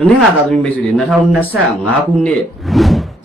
တနင်္လာသားသမီးမိတ်ဆွေတွေ2025ခုနှစ်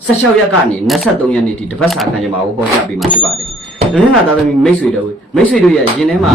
16ရက်ကနေ23ရက်နေ့ထိတစ်ပတ်စာခံကြမှာကိုဟောကြားပေးမှာဖြစ်ပါတယ်တနင်္လာသားသမီးမိတ်ဆွေတို့မိတ်ဆွေတို့ရဲ့ရင်ထဲမှာ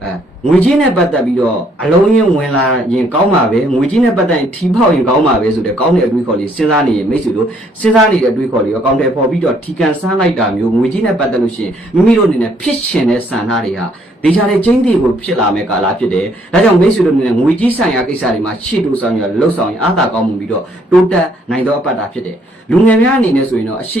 အဲငွေကြီးနဲ့ပတ်သက်ပြီးတော့အလုံးရင်းဝင်လာရင်ကောင်းပါပဲငွေကြီးနဲ့ပတ်သက်ရင်ထီပေါက်ရင်ကောင်းပါပဲဆိုတဲ့ကောင်းတဲ့အတွေးခေါ်လေးစဉ်းစားနေရင်မိတ်ဆွေတို့စဉ်းစားနေတဲ့အတွေးခေါ်လေးကိုအကောင့်ထဲပေါ်ပြီးတော့ထီကန်ဆန်းလိုက်တာမျိုးငွေကြီးနဲ့ပတ်သက်လို့ရှိရင်မိမိတို့အနေနဲ့ဖြစ်ရှင်တဲ့စံထားတွေဟာ ဒေချာတဲ့ချင်းတီကိုဖြစ်လာမဲ့ကာလဖြစ်တယ်။ဒါကြောင့်မိတ်ဆွေတို့အနေနဲ့ငွေကြီးဆိုင်ရာကိစ္စတွေမှာရှေ့တိုးဆောင်ရလှုပ်ဆောင်ရင်အားသာကောင်းမှုပြီးတော့တိုးတက်နိုင်သောအပတ်တာဖြစ်တယ်။လူငယ်များအနေနဲ့ဆိုရင်တော့အရှိ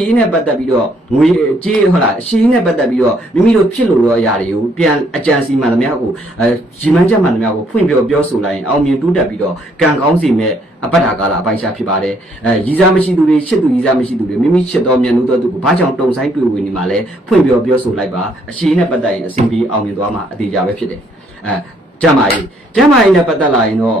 ရေးနဲ့ပတ်သက်ပြီးတော့ငွေကြေးဟုတ်လားအရှိရေးနဲ့ပတ်သက်ပြီးတော့မိမိတို့ဖြစ်လို့တော့အရာတွေကိုပြန်အကြံစီမှန်သမျှကိုအဲရီမန်းချက်မှန်သမျှကိုဖွင့်ပြောပြောဆိုလိုက်ရင်အောင်မြင်တိုးတက်ပြီးတော့ကံကောင်းစီမဲ့ အပတ်တာကာလအပိုင်းခြားဖြစ်ပါတယ်။အဲရည်စားမရှိသူတွေချစ်သူရည်စားမရှိသူတွေမိမိချစ်တော်မြတ်လို့တော်သူကိုဘာကြောင့်တုံဆိုင်တွေ့ဝင်နေမှာလဲဖွင့်ပြောပြောဆိုလိုက်ပါအရှိနဲ့ပတ်သက်ရင်အစဉ်ပြေအောင်မြင်သွားမှာအသေးကြပဲဖြစ်တယ်။အဲကျမ်းမာရေးကျမ်းမာရေးနဲ့ပတ်သက်လာရင်တော့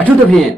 အထူးသဖြင့်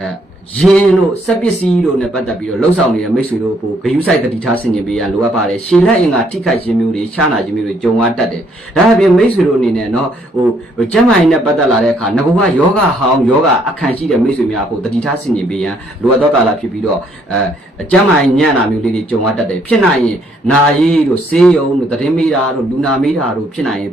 အဲ ရင်တို့စက်ပစ္စည်းတို့နဲ့ပတ်သက်ပြီးတော့လှုပ်ဆောင်နေတဲ့မိတ်ဆွေတို့ကိုဂယုစိုက်တတိထားဆင်ခြင်ပေးရလိုအပ်ပါတယ်ရှည်လက်အင်္ဂါထိခိုက်ခြင်းမျိုးတွေချားနာခြင်းမျိုးတွေကြုံရတတ်တယ်ဒါအပြင်မိတ်ဆွေတို့အနေနဲ့เนาะဟိုကျမ်းမာရေးနဲ့ပတ်သက်လာတဲ့အခါငကူကယောဂဟောင်းယောဂအခန့်ရှိတဲ့မိတ်ဆွေများကိုတတိထားဆင်ခြင်ပေးရန်လိုအပ်သောကာလဖြစ်ပြီးတော့အဲကျမ်းမာရေးညံ့နာမျိုးလေးတွေကြုံရတတ်တယ်ဖြစ်နိုင်ရင်နာရီတို့ဆေးရုံတို့သတင်းမေးတာတို့လူနာမေးတာတို့ဖြစ်နိုင်ရင်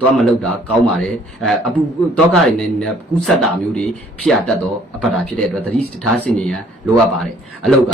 သွားမလုပ်တာကောင်းပါတယ်အဲအပူတော့ကတွေနဲ့ကူးဆက်တာမျိုးတွေဖြစ်ရတတ်တော့အပ္ပတာဖြစ်တဲ့အတွက်တတိထားဆင် ခြင်ရန်လိုအပ်ပါတယ်အလောက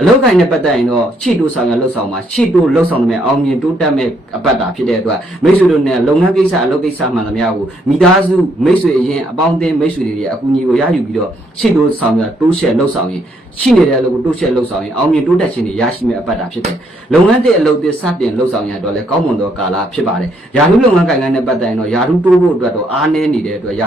အလောက်ကိုင်းနဲ့ပတ်သက်ရင်တော့ချစ်တိုးဆောင်ရလှုပ်ဆောင်မှာချစ်တိုးလှုပ်ဆောင်တဲ့အောင်မြင်တိုးတက်မဲ့အပတ်တာဖြစ်တဲ့အတွက်မိတ်ဆွေတို့နဲ့လုပ်ငန်းကိစ္စအလုပ်ကိစ္စမှန်သမျှကိုမိသားစုမိတ်ဆွေအရင်အပေါင်းအသင်းမိတ်ဆွေတွေရဲ့အကူအညီကိုရယူပြီးတော့ချစ်တိုးဆောင်ရတိုးရှယ်လှုပ်ဆောင်ရင်ရှိနေတဲ့အလုပ်ကိုတိုးရှယ်လှုပ်ဆောင်ရင်အောင်မြင်တိုးတက်ခြင်းတွေရရှိမဲ့အပတ်တာဖြစ်တယ်လုပ်ငန်းတဲ့အလုပ်တွေစတင်လှုပ်ဆောင်ရတော့လည်းကောင်းမွန်သောကာလဖြစ်ပါတယ်ယာရုလုပ်ငန်းကိုင်ကန်းနဲ့ပတ်သက်ရင်တော့ယာရုတိုးဖို့အတွက်တော့အားနည်းနေတဲ့အတွက်ယာ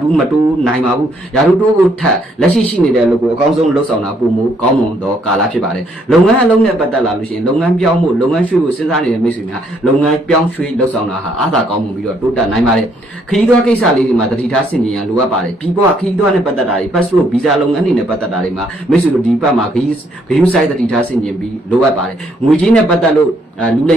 ရုမတိုးနိုင်ပါဘူးယာရုတိုးဖို့ထက်လက်ရှိရှိနေတဲ့အလုပ်ကိုအကောင်းဆုံးလှုပ်ဆောင်တာပုံမူကောင်းမွန်သောကာလဖြစ်ပါတယ်လုပ်ငန်းအလုပ်နဲ့ပတ်သက်လာလို့ရှိရင်လုပ်ငန်းပြောင်းဖို့လုပ်ငန်းရွှေ့ဖို့စဉ်းစားနေတဲ့မိတ်ဆွေများလုပ်ငန်းပြောင်းရွှေ့လှုပ်ဆောင်တာဟာအားသာကောင်းမှုပြီးတော့တိုးတက်နိုင်ပါတယ်ခရီးသွားကိစ္စလေးတွေမှာတတိထားဆင်ခြင်ရန်လိုအပ်ပါတယ်ပြီးတော့ခရီးသွားနဲ့ပတ်သက်တာတွေ passport visa လုပ်ငန်းတွေနဲ့ပတ်သက်တာတွေမှာမိတ်ဆွေတို့ဒီဘက်မှာခရီးခရီးဆိုင်တတိထားဆင်ခြင်ပြီးလိုအပ်ပါတယ်ငွေကြီးနဲ့ပတ်သက်လို့ လူလိ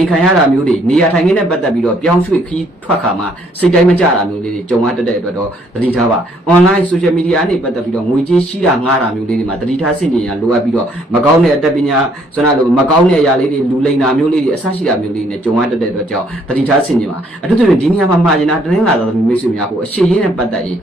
န်ခံရတာမျိုးတွေနေရာထိုင်ခင်းနဲ့ပတ်သက်ပြီးတော့ပြောင်းရွှေ့ခရီးထွက်ခါမှာစိတ်တိုင်းမကြတာမျိုးလေးတွေကြုံရတတ်တဲ့အတွက်တော့တတိထားပါ online social media နဲ့ပတ်သက်ပြီးတော့ငွေကြီးရှိတာငှားတာမျိုးလေးတွေမှာတတိထားဆင်ခြင်ရန်လိုအပ်ပြီးတော့မကောင်းတဲ့အတတ်ပညာဆိုတော့လို့မကောင်းတဲ့အရာလေးတွေလူလိန်တာမျိုးလေးတွေအဆရှိတာမျိုးလေးနဲ့ကြုံရတတ်တဲ့အတွက်ကြောင့်တတိထားဆင်ခြင်ပါအထူးသဖြင့်ဒီနေရာမှာမှာကျင်တာတနင်္လာသာသမီမိတ်ဆွေများကိုအရှိရင်းနဲ့ပတ်သက်ရင်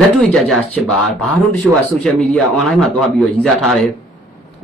လက်တွေ့ကြကြချစ်ပါဘာလို့တချို့က social media online မှာသွားပြီးတော့ရည်စားထားတယ်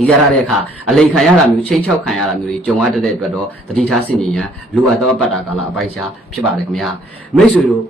ဒီကြရတဲ့အခါအလိန်ခံရတာမျိုးချိန်ချောက်ခံရတာမျိုးတွေကြုံရတဲ့အတွက်တော့တတိထားဆင်ခြင်ရန်လိုအပ်သောပတ်တာကာလအပိုင်ရှားဖြစ်ပါတယ်ခင်ဗျာမိတ်ဆွေတို့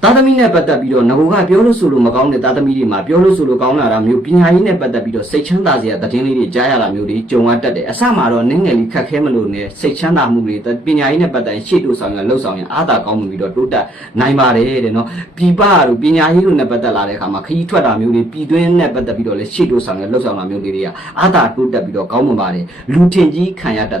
သားသမီးနဲ့ပတ်သက်ပြီးတော့ငကိုကပြောလို့ဆိုလို့မကောင်းတဲ့သားသမီးတွေမှာပြောလို့ဆိုလို့ကောင်းလာတာမျိုးပညာရေးနဲ့ပတ်သက်ပြီးတော့စိတ်ချမ်းသာစရာသတင်းလေးတွေကြားရတာမျိုးတွေကြုံရတတ်တယ်အစမှာတော့နင်းငယ်လေးခက်ခဲမလို့နဲ့စိတ်ချမ်းသာမှုတွေပညာရေးနဲ့ပတ်သက်ရှေ့တိုးဆောင်ရလှုပ်ဆောင်ရအားသာကောင်းမှုပြီးတော့တိုးတက်နိုင်ပါတယ်တဲ့နော်ပြည်ပတို့ပညာရေးတို့နဲ့ပတ်သက်လာတဲ့အခါမှာခရီးထွက်တာမျိုးတွေပြည်တွင်းနဲ့ပတ်သက်ပြီးတော့လည်းရှေ့တိုးဆောင်ရလှုပ်ဆောင်တာမျိုးလေးတွေကအားသာတိုးတက်ပြီးတော့ကောင်းမွန်ပါတယ်လူထင်ကြီးခံရတတ်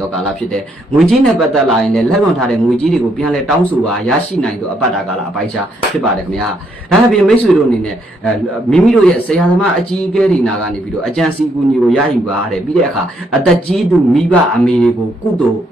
သောကာလဖြစ်တဲ့ငွေကြီးနဲ့ပတ်သက်လာရင်လည်းလက်လွန်ထားတဲ့ငွေကြီးတွေကိုပြန်လဲတောင်းဆိုပါရရှိနိုင်သောအပတ်တာကာလအပိုင်းခြားဖြစ်ပါတယ်ခင်ဗျာဒါအပြင်မိတ်ဆွေတို့အနေနဲ့အဲမိမိတို့ရဲ့ဆရာသမားအကြီးအကဲတွေနာကနေပြီးတော့အကြံစီကူညီကိုရယူပါတဲ့ပြီးတဲ့အခါအသက်ကြီးသူမိဘအမေတွေကိုကုသိုလ်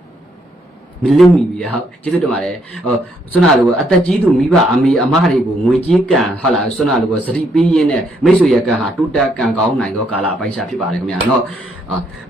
မလင့်မိပြီဟုတ်ကျေးဇူးတင်ပါတယ်ဟိုဆွနာလိုအသက်ကြီးသူမိဘအမေအမတွေကိုငွေကြေးကံဟုတ်လားဆွနာလိုစတိပေးရင်းနဲ့မိတ်ဆွေရဲ့ကံဟာတိုးတက်ကံကောင်းနိုင်သောကာလအပိုင်းခြားဖြစ်ပါတယ်ခင်ဗျာနော်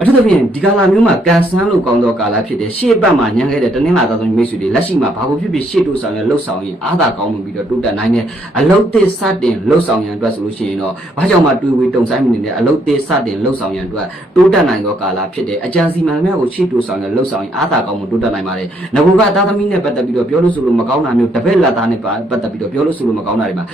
အထူးသဖြင့်ဒီကာလမျိုးမှာကန်ဆန်းလို့ကောင်းသောကာလဖြစ်တဲ့ရှေ့ပတ်မှာညံခဲ့တဲ့တနင်္လာသားသမီးမိတ်ဆွေတွေလက်ရှိမှာဘာကိုဖြစ်ဖြစ်ရှေ့တိုးဆောင်ရလှုပ်ဆောင်ရင်အားသာကောင်းမှုပြီးတော့တိုးတက်နိုင်တဲ့အလုတ်တစ်စတင်လှုပ်ဆောင်ရန်အတွက်ဆိုလို့ရှိရင်တော့ဘာကြောင့်မှတွေးဝေတုံဆိုင်မှုနေတဲ့အလုတ်တစ်စတင်လှုပ်ဆောင်ရန်အတွက်တိုးတက်နိုင်သောကာလဖြစ်တဲ့အကြံစီမံများကိုရှေ့တိုးဆောင်ရလှုပ်ဆောင်ရင်အားသာကောင်းမှုတိုးတက်နိုင်ပါတယ်ငဘုကသားသမီးနဲ့ပတ်သက်ပြီးတော့ပြောလို့ဆိုလို့မကောင်းတာမျိုးတပည့်လက်သားနဲ့ပတ်သက်ပြီးတော့ပြောလို့ဆိုလို့မကောင်းတာတွေမှာ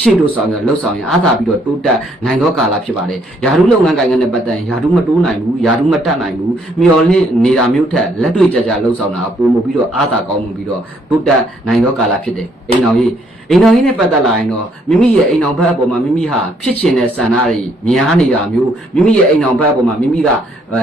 ရှေ့တိုးဆောင်ရလှုပ်ဆောင်ရင်အားသာပြီးတော့တိုးတက်နိုင်သောကာလဖြစ်ပါတယ်ယာရုလုပ်ငန်းကိုင်ငန်းနဲ့ပတ်သက်ရင်ယာရုမတိုးနိုင်ဘူးယာရုမတက်နိုင်ဘူးမျော်လင့်နေတာမျိုးထက်လက်တွေ့ကြကြလှုပ်ဆောင်တာပုံမှုပြီးတော့အားသာကောင်းမှုပြီးတော့တိုးတက်နိုင်သောကာလဖြစ်တယ်အိမ်တော်ကြီးအိမ်တော်ကြီးနဲ့ပတ်သက်လာရင်တော့မိမိရဲ့အိမ်တော်ဘက်အပေါ်မှာမိမိဟာဖြစ်ချင်တဲ့ဆန္ဒတွေများနေတာမျိုးမိမိရဲ့အိမ်တော်ဘက်အပေါ်မှာမိမိကအဲ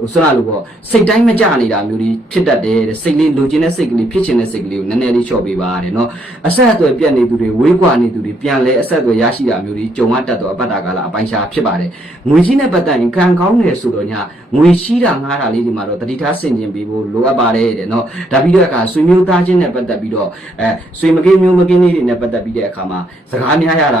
ဟိုဆွမ်းလာလို့ပေါ့စိတ်တိုင်းမကြနေတာမျိုးတွေဖြစ်တတ်တယ်တဲ့စိတ်လေးလိုချင်တဲ့စိတ်ကလေးဖြစ်ချင်တဲ့စိတ်ကလေးကိုနည်းနည်းလေးလျှော့ပေးပါတဲ့နော်အဆက်အသွယ်ပြတ်နေသူတွေဝေးကွာနေသူတွေပြန်လဲအဆက်အသွယ်ရရှိတာမျိုးတွေကြုံရတတ်တော့အပတ်တာကာလအပိုင်းခြားဖြစ်ပါတယ်ငွေကြီးနဲ့ပတ်သက်ရင်ကံကောင်းတယ်ဆိုတော့ညငွေရှိတာငားတာလေးဒီမှာတော့တတိထားဆင်ကျင်ပေးဖို့လိုအပ်ပါတယ်တဲ့နော်ဒါပြီးတော့အခါဆွေမျိုးသားချင်းနဲ့ပတ်သက်ပြီးတော့အဲဆွေမကင်းမျိုးမကင်းလေးတွေနဲ့ပတ်သက်ပြီးတဲ့အခါမှာစကားများရတာ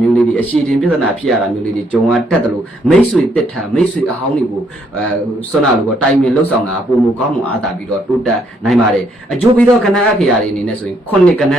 မျိုးလေးတွေအရှိတင်ပြဿနာဖြစ်ရတာမျိုးလေးတွေကြုံရတတ်တယ်လို့မိတ်ဆွေတစ်ထံမိတ်ဆွေအဟောင်းတွေကိုအဲဆွမ်းနာလို့ပေါ့တိုင်ပင်လှုပ်ဆောင်တာပုံမကောင်းမှုအားသာပြီးတော့တိုးတက်နိုင်ပါတယ်အကျိုးပြီးတော့ကဏ္ဍအခေယာတွေအနေနဲ့ဆိုရင်ခုနှစ်ကဏ္ဍ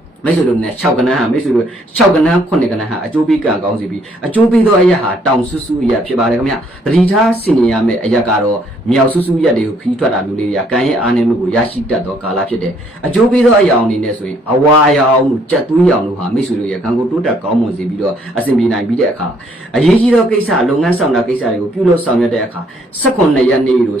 မိတ်ဆွေတို့နဲ့6ကဏ္ဍဟာမိတ်ဆွေတို့6ကဏ္ဍ9ကဏ္ဍဟာအကျိုးပေးကံကောင်းစီပြီးအကျိုးပေးသောအရက်ဟာတောင်ဆူဆူအရက်ဖြစ်ပါတယ်ခင်ဗျတတိထားဆင်ញင်ရမယ့်အရက်ကတော့မြောက်ဆူဆူရက်တွေကိုခီးထွက်တာမျိုးလေးတွေကကံရဲ့အားနည်းမှုကိုရရှိတတ်သောကာလဖြစ်တယ်အကျိုးပေးသောအရာအနေနဲ့ဆိုရင်အဝါရောင်တို့ကြက်သွေးရောင်တို့ဟာမိတ်ဆွေတို့ရဲ့ကံကိုတိုးတက်ကောင်းမွန်စေပြီးတော့အဆင်ပြေနိုင်ပြီးတဲ့အခါအရေးကြီးသောကိစ္စလုပ်ငန်းဆောင်တာကိစ္စတွေကိုပြုလုပ်ဆောင်ရွက်တဲ့အခါ18ရက်နေ့တို့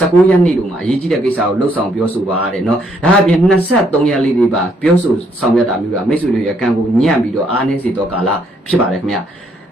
19ရက်နေ့တို့မှာအရေးကြီးတဲ့ကိစ္စကိုလှုပ်ဆောင်ပြောဆိုပါတဲ့เนาะဒါအပြင်23ရက်လေးတွေပါပြောဆိုဆောင်ရွက်တာမျိုးက မိတ်ဆွေတို့ရဲ့ကံကိုညံ့ပြီးတော့အားနည်းစေသောကာလဖြစ်ပါတယ်ခင်ဗျ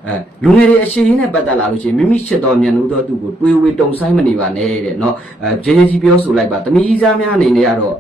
အဲလူငယ်တွေအရှိန်နဲ့ပတ်သက်လာလို့ရှိရင်မိမိချစ်တော်မြတ်လို့တော့သူ့ကိုတွေးဝေတုံဆိုင်မနေပါနဲ့တဲ့เนาะအဲဂျေဂျေကြီးပြောဆိုလိုက်ပါတမီးစားများအနေနဲ့ကတော့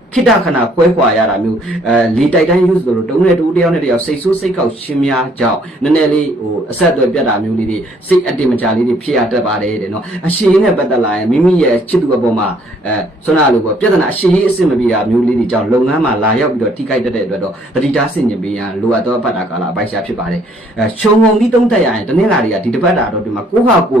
ခိတခဏကွဲခွာရတာမျိုးအဲလေတိုက်တိုင်းယူဆိုလို့တုံးနဲ့တူတယောက်နဲ့တယောက်စိတ်ဆိုးစိတ်ကောက်ရှင်းများကြောင့်နည်းနည်းလေးဟိုအဆက်အသွယ်ပြတ်တာမျိုးလေးတွေစိတ်အတင်မချလေးတွေဖြစ်ရတတ်ပါတယ်တဲ့နော်အရှိန်နဲ့ပတ်သက်လာရင်မိမိရဲ့ချစ်သူအပေါ်မှာအဲဆွမ်းနာလို့ပေါ့ပြဿနာအရှိန်ကြီးအစစ်မပြေတာမျိုးလေးတွေကြောင့်လုပ်ငန်းမှာလာရောက်ပြီးတော့ထိခိုက်တတ်တဲ့အတွက်တော့တတိတာဆင်ញင်ပေးရန်လိုအပ်သောပတ်တာကာလအပိုက်ရှားဖြစ်ပါတယ်အဲခြုံငုံပြီးသုံးသက်ရရင်တနင်္လာတွေကဒီတစ်ပတ်တာတော့ဒီမှာကိုဟာကို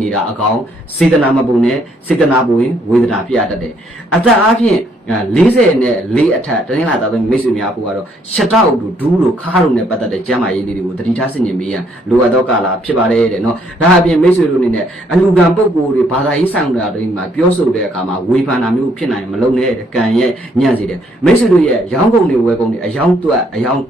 နေတာအကောင်စေတနာမပုံနဲ့စေတနာပုံရင်ဝေဒနာဖြစ်ရတတ်တယ်အသက်အားဖြင့်40နဲ့4အထက်တနင်္လာသားသမီးမိတ်ဆွေများဖို့ကတော့ရှတောက်တို့ဒူးတို့ခါးတို့နဲ့ပတ်သက်တဲ့ကျမ်းမာရေးလေးတွေကိုတတိထားဆင်ញင်ပေးရန်လိုအပ်သောကာလဖြစ်ပါတယ်တဲ့နော်ဒါအပြင်မိတ်ဆွေတို့အနေနဲ့အလူကံပုံကိုယ်တွေဘာသာရေးဆောင်တာတွေမှာပြောဆိုတဲ့အခါမှာဝေဖန်တာမျိုးဖြစ်နိုင်မလုံးနဲ့ကံရဲ့ညံ့စေတယ်မိတ်ဆွေတို့ရဲ့ရောင်းကုန်တွေဝယ်ကုန်တွေအယောင်တွက်အယောင်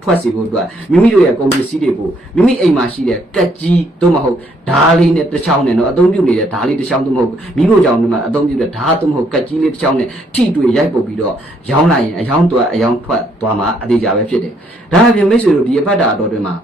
ထွက်စီဖို့အတွက်မိမိတို့ရဲ့ကုန်ပစ္စည်းတွေကိုမိမိအိမ်မှာရှိတဲ့ကက်ကြီးသို့မဟုတ်ဓားလေးနဲ့တစ်ချောင်းနဲ့နော်အသုံးပြုနေတဲ့ဓားလေးတစ်ချောင်းသို့မဟုတ်မိဖို့ကြောင့်ဒီမှာအသုံးပြုတဲ့ဓားသို့မဟုတ်ကက်ကြီးလေးတစ်ချောင်းနဲ့ထိတွေ့ရိုက်ပုတ်ပြီးတော့ရောင်းလိုက်ရင်အယောင်တွက်အယောင်ထွက်သွားမှာအသေးကြပဲဖြစ်တယ်ဒါအပြင်မိတ်ဆွေတို့ဒီအဖက်တာတော်တွင်မှာ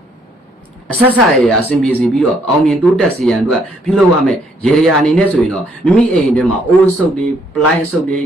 အဆက်ဆက်ရရအဆင်ပြေစီပြီးတော့အောင်မြင်တိုးတက်စီရန်အတွက်ပြုလုပ်ရမယ်ရေရရာအနေနဲ့ဆိုရင်တော့မိမိအိမ်အတွင်းမှာအိုးဆုပ်တွေပလိုင်းဆုပ်တွေ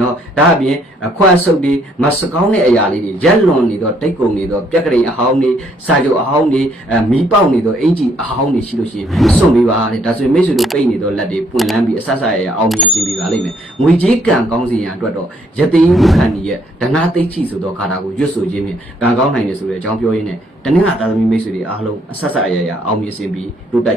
နော်ဒါအပြင်အခွက်ဆုပ်တွေမစကောင်းတဲ့အရာလေးတွေရက်လွန်နေတော့တိတ်ကုန်နေတော့ပြက်ကလေးအဟောင်းတွေစာချုပ်အဟောင်းတွေအဲမီးပေါက်နေတော့အင်ဂျီအဟောင်းတွေရှိလို့ရှိရင်စွန့်ပေးပါတဲ့ဒါဆိုရင်မိတ်ဆွေတို့ပိတ်နေတော့လက်တွေပွင့်လန်းပြီးအဆက်ဆက်ရရအောင်မြင်စီပေးပါလိမ့်မယ်ငွေကြေးကံကောင်းစီရန်အတွက်တော့ရတိယဥခံကြီးရဲ့ဒနာသိတ်ချီဆိုတော့ခါတာကိုရွတ်ဆိုခြင်းဖြင့်ကံကောင်းနိုင်တယ်ဆိုတဲ့အကြောင်းပြောရင်းနဲ့တနင်္လာသာသမီမိတ်ဆွေတွေအားလုံးအဆက်ဆက်ရရအောင်မြင်စီပြီးတိုးတက်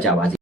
ကြပါစေ